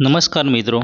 નમસ્કાર મિત્રો.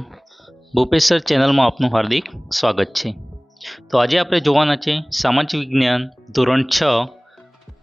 ભૂપેશ્વર ચેનલમાં આપનું હાર્દિક સ્વાગત છે. તો આજે આપણે જોવાના છે સામાજિક વિજ્ઞાન ધોરણ છ,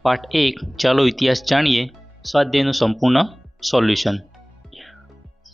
પાઠ એક. ચાલો ઇતિહાસ જાણીએ. સ્વાધ્યાયનું સંપૂર્ણ સોલ્યુશન.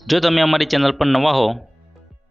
જો તમે અમારી ચેનલ પર નવા હો,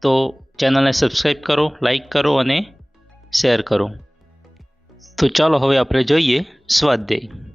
તો ચેનલને સબસ્ક્રાઈબ કરો લાઈક કરો અને શેર કરો. તો ચાલો હવે આપણે જોઈએ સ્વાધ્યાય.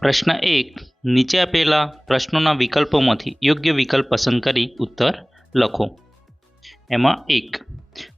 પ્રશ્ન એક, નીચે આપેલા પ્રશ્નોના વિકલ્પોમાંથી યોગ્ય વિકલ્પ પસંદ કરી ઉત્તર લખો. એમાં એક,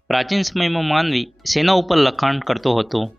પ્રાચીન સમયમાં માનવી શેના ઉપર લખાણ કરતો હતો.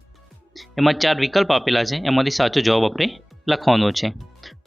એમાં ચાર વિકલ્પ આપેલા છે, એમાંથી સાચો જવાબ આપણે લખવાનો છે.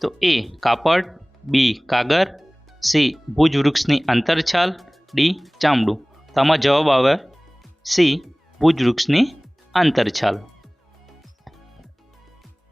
તો એ, કાપડ, બી કાગર સી, ભુજ વૃક્ષની આંતરછાલ ડી, ચામડું. તો આમાં જવાબ આવે સી, ભુજ વૃક્ષની આંતરછાલ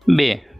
બે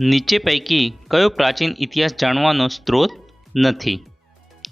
નીચે પૈકી કયો પ્રાચીન ઇતિહાસ જાણવાનો સ્ત્રોત નથી?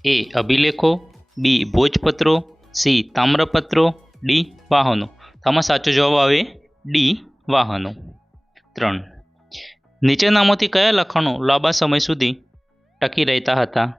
એ, અભિલેખો, બી, ભોજપત્રો, સી, તામ્રપત્રો, ડી, વાહનો. આમાં સાચો જવાબ આવે ડી, વાહનો. ત્રણ. નીચેનામાંથી કયા લખાણો લાંબા સમય સુધી ટકી રહેતા હતા?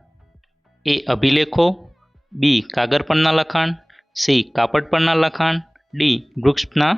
એ, અભિલેખો, બી, કાગળ પરના લખાણ, સી, કાપડ પરના લખાણ, ડી, વૃક્ષના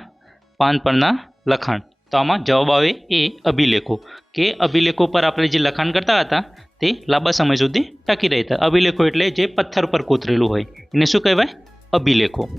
પાન પરના લખાણ. તો આમાં જવાબ આવે એ અભિલેખો. કે અભિલેખો પર આપણે જે લખાણ કરતા હતા, તે લાંબા સમય સુધી ટકી રહેતા. અભિલેખો એટલે જે પથ્થર પર કોતરેલું હોય. એને શું કહેવાય? અભિલેખો.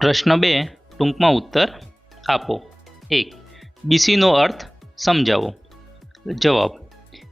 પ્રશ્ન બે, ટૂંકમાં ઉત્તર આપો. એક, બીસીનો અર્થ સમજાવો. જવાબ,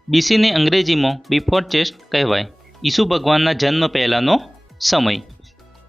બીસીને અંગ્રેજીમાં બિફોર ચેસ્ટ કહેવાય. ઈસુ ભગવાનના જન્મ પહેલાંનો સમય.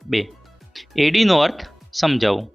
બે, એડીનો અર્થ સમજાવો.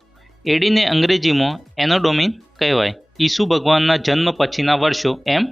એડીને અંગ્રેજીમાં એનોડોમિન કહેવાય. ઈસુ ભગવાનના જન્મ પછીના વર્ષો એમ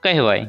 કહેવાય.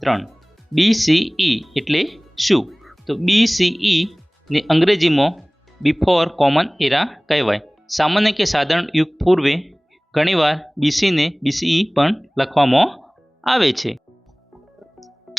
ત્રણ. બીસીઈ એટલે શું? તો બીસીઈ ને અંગ્રેજીમાં બિફોર કોમન એરા કહેવાય. સામાન્ય કે સાધારણ યુગ પૂર્વે ઘણીવાર બીસીને બીસીઈ પણ લખવામાં આવે છે.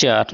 ચાર.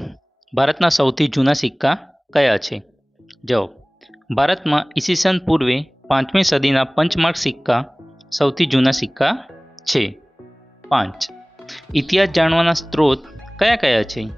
ભારતના સૌથી જૂના સિક્કા કયા છે? જવાબ. ભારતમાં ઈસવીસન પૂર્વે પાંચમી સદીના પંચમાર્ક સિક્કા સૌથી જૂના સિક્કા છે. પાંચ. ઇતિહાસ જાણવાના સ્ત્રોત કયા કયા છે?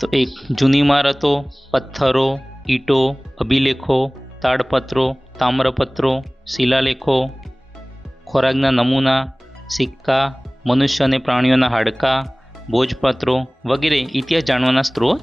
તો એક, જૂની ઇમારતો, પથ્થરો, ઈંટો, અભિલેખો, તાડપત્રો, તામ્રપત્રો, શિલાલેખો, ખોરાકના નમૂના, સિક્કા, મનુષ્ય અને પ્રાણીઓના હાડકાં, ભોજપત્રો વગેરે ઇતિહાસ જાણવાના સ્ત્રોત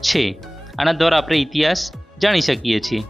છે. આના દ્વારા આપણે ઇતિહાસ જાણી શકીએ છીએ.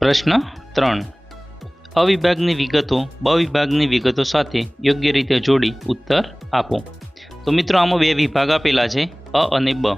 પ્રશ્ન ત્રણ. અવિભાગની વિગતો બ વિભાગની વિગતો સાથે યોગ્ય રીતે જોડી ઉત્તર આપો. તો મિત્રો, આમાં બે વિભાગ આપેલા છે, અ અને બ.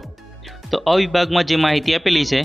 તો અવિભાગમાં જે માહિતી આપેલી છે,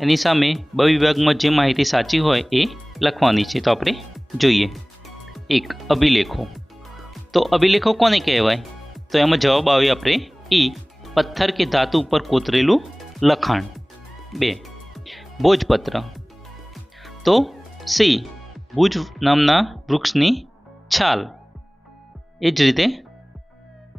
એની સામે બ વિભાગમાં જે માહિતી સાચી હોય એ લખવાની છે. તો આપણે જોઈએ. એક, અભિલેખો. તો અભિલેખો કોને કહેવાય? તો એમાં જવાબ આવે આપણે ઈ, પથ્થર કે ધાતુ ઉપર કોતરેલું લખાણ. બે, ભોજપત્ર. તો સી ભુજ નામના વૃક્ષની છાલ. એ જ રીતે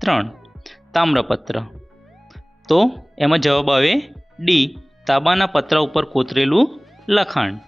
ત્રણ, તામ્રપત્ર. તો એમાં જવાબ આવે ડી તાંબાના પત્ર ઉપર કોતરેલું લખાણ.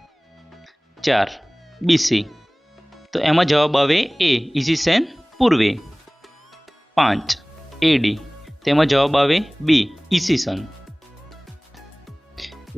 ચાર બીસી તો એમાં જવાબ આવે એ ઈસીસેન પૂર્વે. પાંચ એડી તેમાં જવાબ આવે બી ઈસીસન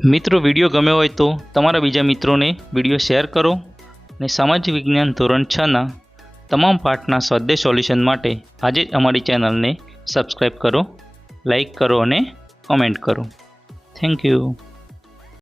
મિત્રો, વીડિયો ગમ્યો હોય તો તમારા બીજા મિત્રોને વીડિયો શેર કરો અને સામાજિક વિજ્ઞાન ધોરણ છના તમામ પાઠના સ્વાધ્યાય સોલ્યુશન માટે આજે જ અમારી ચેનલને સબસ્ક્રાઈબ કરો લાઈક કરો અને કોમેન્ટ કરો. Thank you.